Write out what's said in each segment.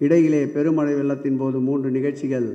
இடையிலே பெருமழை வெள்ளத்தின் போது மூன்று நிகழ்ச்சிகள்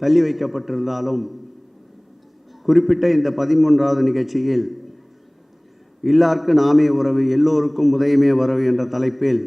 தள்ளி வைக்கப்பட்டிருந்தாலும் குறிப்பிட்ட இந்த பதிமூன்றாவது நிகழ்ச்சியில் இல்லார்க்கு நாமே உறவு எல்லோருக்கும் உதயமே வரவு என்ற தலைப்பில்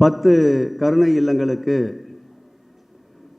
பத்து கருணை இல்லங்களுக்கு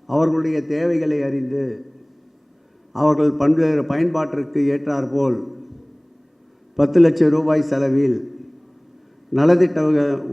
அவர்களுடைய தேவைகளை அறிந்து அவர்கள் பல்வேறு பயன்பாட்டிற்கு ஏற்றாற்போல் பத்து லட்சம் ரூபாய் செலவில் நலத்திட்ட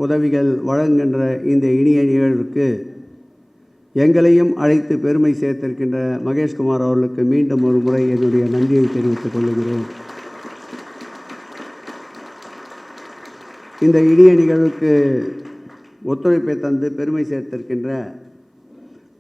உதவிகள் வழங்குகின்ற இந்த இனிய நிகழ்வுக்கு எங்களையும் அழைத்து பெருமை சேர்த்திருக்கின்ற மகேஷ்குமார் அவர்களுக்கு மீண்டும் ஒரு முறை என்னுடைய நன்றியை தெரிவித்துக் கொள்கிறேன். இந்த இனிய நிகழ்வுக்கு ஒத்துழைப்பை தந்து பெருமை சேர்த்திருக்கின்ற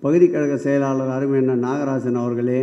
பகுதி கழக செயலாளர் அருமையண்ணன் நாகராஜன் அவர்களே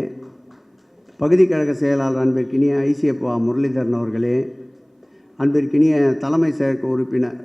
பகுதி கழக செயலாளர் அன்பிற்கினிய ஐசிஎப்பா முரளிதரன் அவர்களே அன்பிற்கினிய தலைமை செயற்கை உறுப்பினர்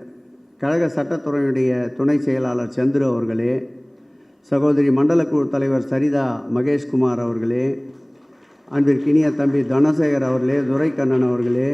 கழக சட்டத்துறையுடைய துணை செயலாளர் சந்துரு அவர்களே சகோதரி மண்டலக்குழு தலைவர் சரிதா மகேஷ்குமார் அவர்களே அன்பிற்கினிய தம்பி தனசேகர் அவர்களே துரைக்கண்ணன் அவர்களே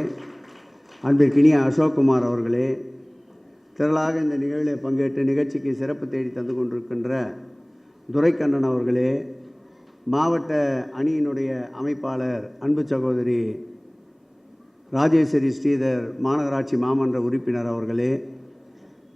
அன்பிற்கினிய அசோக்குமார் அவர்களே திரளாக இந்த நிகழ்வில் பங்கேற்று நிகழ்ச்சிக்கு சிறப்பு தேடி தந்து கொண்டிருக்கின்ற துரைக்கண்ணன் அவர்களே மாவட்ட அணியினுடைய அமைப்பாளர் அன்பு சகோதரி ராஜேஸ்வரி ஸ்ரீதர் மாநகராட்சி மாமன்ற உறுப்பினர் அவர்களே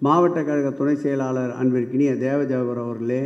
மாவட்ட கழக துணை செயலாளர் அன்பிற்கினிய தேவஜாகர் அவர்களே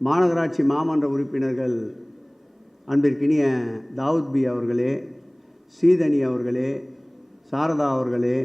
மாநகராட்சி மாமன்ற உறுப்பினர்கள் அன்பிற்கினிய தாவூத் பி அவர்களே ஸ்ரீதனி அவர்களே சாரதா அவர்களே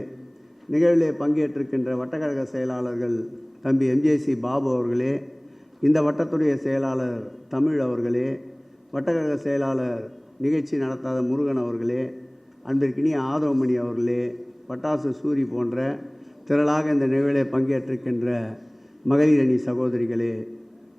நிகழ்விலே பங்கேற்றிருக்கின்ற வட்டக்கழக செயலாளர்கள் தம்பி எம்ஜேசி பாபு அவர்களே இந்த வட்டத்துடைய செயலாளர் தமிழ் அவர்களே வட்டக்கழக செயலாளர் நிகழ்ச்சி நடத்தாத முருகன் அவர்களே அன்பிற்கினிய ஆதவமணி அவர்களே பட்டாசு சூரி போன்ற திரளாக இந்த நிகழ்விலே பங்கேற்றிருக்கின்ற மகளிர் அணி சகோதரிகளே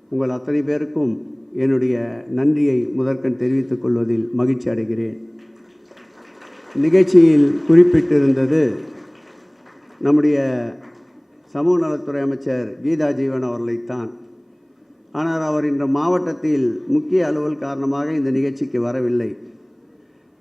உங்கள் அத்தனை பேருக்கும் என்னுடைய நன்றியை முதற்கண் தெரிவித்துக் கொள்வதில் மகிழ்ச்சி அடைகிறேன். நிகழ்ச்சியில் குறிப்பிட்டிருந்தது நம்முடைய சமூக நலத்துறை அமைச்சர் கீதா ஜீவன் அவர்களைத்தான். ஆனால் அவர் இன்று மாவட்டத்தில் முக்கிய அலுவல் காரணமாக இந்த நிகழ்ச்சிக்கு வரவில்லை.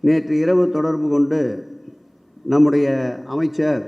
நேற்று இரவு தொடர்பு கொண்டு நம்முடைய அமைச்சர்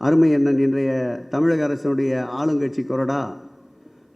அருமை அண்ணன் இன்றைய தமிழக அரசினுடைய ஆளுங்கட்சி கொறடா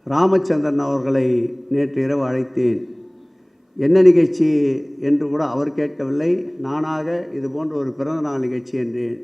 ராமச்சந்திரன் அவர்களை நேற்று இரவு அழைத்தேன். என்ன நிகழ்ச்சி என்று கூட அவர் கேட்கவில்லை. நானாக இது போன்ற ஒரு பிறந்தநாள் நிகழ்ச்சி என்றேன்.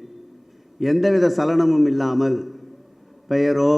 எந்தவித சலனமும் இல்லாமல் பெயரோ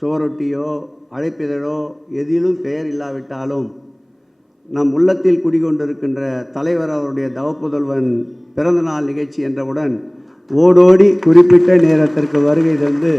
சுவரொட்டியோ அழைப்பிதழோ எதிலும் பெயர் இல்லாவிட்டாலும் நம் உள்ளத்தில் குடிகொண்டிருக்கின்ற தலைவர் அவருடைய தவப்புதல்வன் பிறந்தநாள் நிகழ்ச்சி என்றவுடன் ஓடோடி குறிப்பிட்ட நேரத்திற்கு வருகை தந்து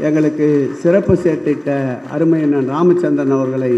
எங்களுக்கு சிறப்பு சேர்த்திட்ட அருமையண்ணன் ராமச்சந்திரன் அவர்களை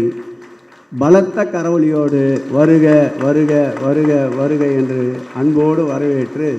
பலத்த கரவொலியோடு வருக வருக வருக வருக என்று அன்போடு வரவேற்று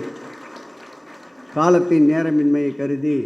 காலத்தின் நேரமின்மையை கருதி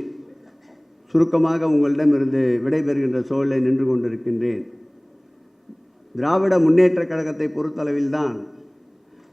சுருக்கமாக உங்களிடமிருந்து விடைபெறுகின்ற சூழலை நின்று கொண்டிருக்கின்றேன். திராவிட முன்னேற்ற கழகத்தை பொறுத்தளவில்தான்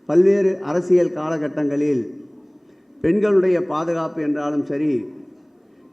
பல்வேறு அரசியல் காலகட்டங்களில் பெண்களுடைய பாதுகாப்பு என்றாலும் சரி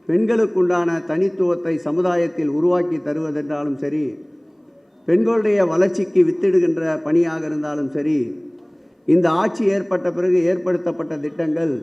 பெண்களுக்குண்டான தனித்துவத்தை சமுதாயத்தில் உருவாக்கி தருவதென்றாலும் சரி பெண்களுடைய வளர்ச்சிக்கு வித்திடுகின்ற பணியாக இருந்தாலும் சரி இந்த ஆட்சி ஏற்பட்ட பிறகு ஏற்படுத்தப்பட்ட திட்டங்கள்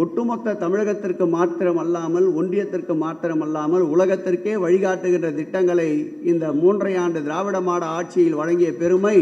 ஒட்டுமொத்த தமிழகத்திற்கு மாத்திரம் அல்லாமல் ஒன்றியத்திற்கு மாத்திரம் அல்லாமல் உலகத்திற்கே வழிகாட்டுகின்ற திட்டங்களை இந்த மூன்றை ஆண்டு திராவிட மாட ஆட்சியில் வழங்கிய பெருமை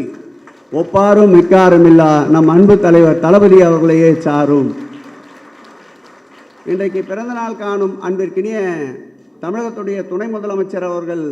ஒப்பாரும் மிக்காரும் இல்லா. நம் அன்பு தலைவர் தளபதி அவர்களையே சாரும். இன்றைக்கு பிறந்தநாள் காணும் அன்பிற்கினிய தமிழகத்துடைய துணை முதலமைச்சர் அவர்கள்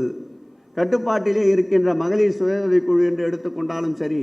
கட்டுப்பாட்டிலே இருக்கின்ற மகளிர் சுய குழு என்று எடுத்துக்கொண்டாலும் சரி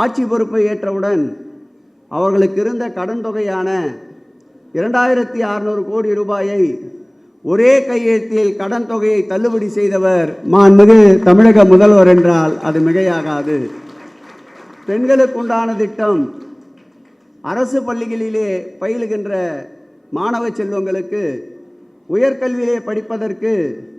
ஆட்சி பொறுப்பை ஏற்றவுடன் அவர்களுக்கு இருந்த கடன் தொகையான இரண்டாயிரத்தி அறுநூறு கோடி ரூபாயை ஒரே கையெழுத்தில் கடன் தொகையை தள்ளுபடி செய்தவர் மாண்புமிகு தமிழக முதல்வர் என்றால் அது மிகையாகாது. பெண்களுக்குண்டான திட்டம் அரசு பள்ளிகளிலே பயிலுகின்ற மாணவ செல்வங்களுக்கு உயர்கல்வியிலே படிப்பதற்கு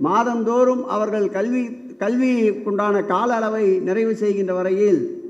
மாதந்தோறும் அவர்கள் கல்வி கல்விக்குண்டான கால அளவை நிறைவு செய்கின்ற வரையில்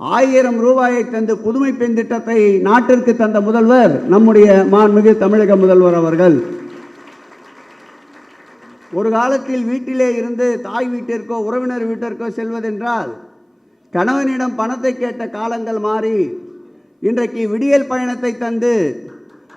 ஆயிரம் ரூபாயை தந்து புதுமை பெண் திட்டத்தை நாட்டிற்கு தந்த முதல்வர் நம்முடைய மாண்புமிகு தமிழக முதல்வர் அவர்கள். ஒரு காலத்தில் வீட்டிலே இருந்து தாய் வீட்டிற்கோ உறவினர் வீட்டிற்கோ செல்வதென்றால் கணவனிடம் பணத்தை கேட்ட காலங்கள் மாறி இன்றைக்கு விடியல் பயணத்தை தந்து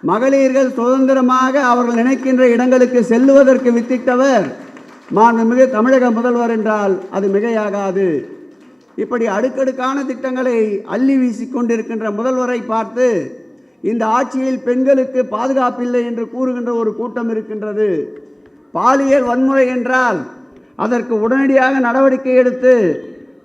மகளிர்கள் சுதந்திரமாக அவர்கள் நினைக்கின்ற இடங்களுக்கு செல்லுவதற்கு வித்திட்டவர் மாண்புமிகு தமிழக முதல்வர் என்றால் அது மிகையாகாது. இப்படி அடுக்கடுக்கான திட்டங்களை அள்ளி வீசிக்கொண்டிருக்கின்ற முதல்வரை பார்த்து இந்த ஆட்சியில் பெண்களுக்கு பாதுகாப்பில்லை என்று கூறுகின்ற ஒரு கூட்டம் இருக்கின்றது. பாலியல் வன்முறை என்றால் அதற்கு உடனடியாக நடவடிக்கை எடுத்து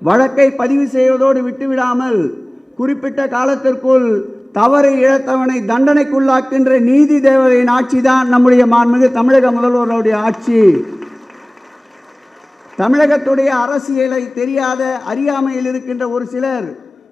வழக்கை பதிவு செய்வதோடு விட்டுவிடாமல் குறிப்பிட்ட காலத்திற்குள் தவறு இழத்தவனை தண்டனைக்குள்ளாக்கின்ற நீதி தேவதையின் ஆட்சி தான் நம்முடைய மாண்புமிகு தமிழக முதல்வருடைய ஆட்சி. தமிழகத்துடைய அரசியலை தெரியாத அறியாமையில் இருக்கின்ற ஒரு சிலர்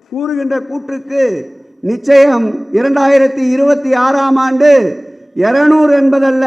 கூறுகின்ற கூற்றுக்கு நிச்சயம் இரண்டாயிரத்தி இருபத்தி ஆறாம் ஆண்டு இருநூறு என்பதல்ல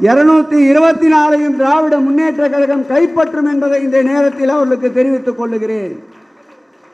இருநூத்தி இருபத்தி நாலையும் திராவிட முன்னேற்ற கழகம் கைப்பற்றும் என்பதை இந்த நேரத்தில் அவர்களுக்கு தெரிவித்துக் கொள்ளுகிறேன்.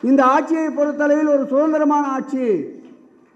இந்த ஆட்சியை பொறுத்தளவில் ஒரு சுதந்திரமான ஆட்சி.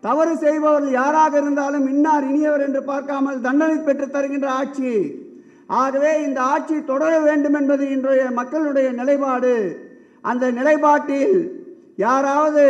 தவறு செய்பவர்கள் யாராக இருந்தாலும் இன்னார் இனியவர் என்று பார்க்காமல் தண்டனை பெற்றுத் தருகின்ற ஆட்சி. ஆகவே இந்த ஆட்சி தொடர வேண்டும் என்பது இன்றைய மக்களுடைய நிலைப்பாடு. அந்த நிலைப்பாட்டில் யாராவது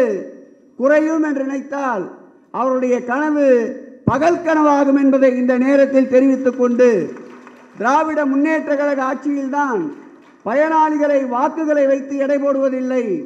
குறையும் என்று நினைத்தால் அவருடைய கனவு பகல் கனவாகும் என்பதை இந்த நேரத்தில் தெரிவித்துக் கொண்டு திராவிட முன்னேற்ற கழக ஆட்சியில்தான் பயனாளிகளை வாக்குகளை வைத்து எடை போடுவதில்லை.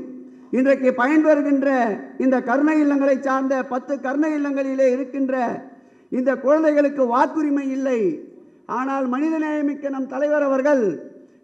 இன்றைக்கு பயன்பெறுகின்ற இந்த கருணை இல்லங்களை சார்ந்த பத்து கருணை இல்லங்களிலே இருக்கின்ற இந்த குழந்தைகளுக்கு வாக்குரிமை இல்லை. ஆனால் மனிதநேயமிக்க நம் தலைவர் அவர்கள்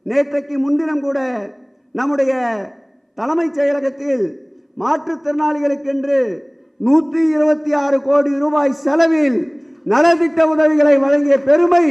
நேற்றைக்கு முன்தினம் கூட நம்முடைய தலைமைச் செயலகத்தில் மாற்றுத்திறனாளிகளுக்கென்று நூற்றி இருபத்தி ஆறு கோடி ரூபாய் செலவில் நலத்திட்ட உதவிகளை வழங்கிய பெருமை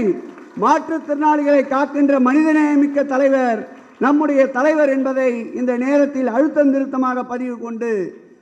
மாற்றுத்திறனாளிகளை காக்கின்ற மனிதநேயமிக்க தலைவர் நம்முடைய தலைவர் என்பதை இந்த நேரத்தில் அழுத்தம் திருத்தமாக பதிவு கொண்டு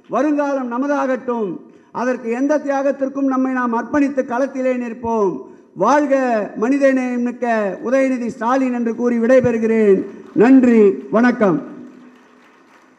வருங்காலம் நமதாகட்டும் அதற்கு எந்த தியாகத்திற்கும் நம்மை நாம் அர்ப்பணித்து களத்திலே நிற்போம். வாழ்க மனிதநேயமிக்க உதயநிதி ஸ்டாலின் என்று கூறி விடைபெறுகிறேன். நன்றி வணக்கம்.